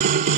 you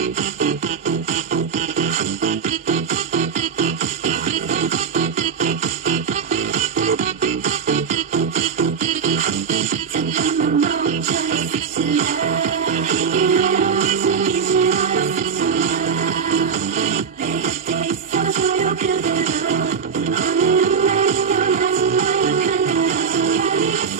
Thank you.